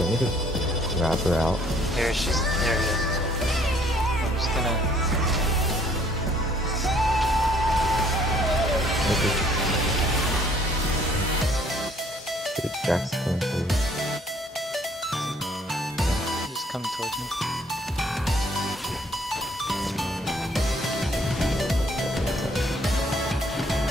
Me to grab her out? Here, she's here. here. I'm just gonna. Dude, Jax coming for you. Just come towards me.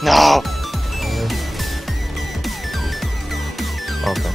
No! Okay.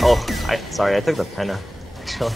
Oh, I sorry, I took the penta. Actually.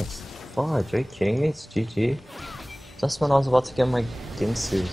It's fudge. Are you kidding me? It's GG. Just when I was about to get my Guinsoo.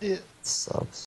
It Sucks.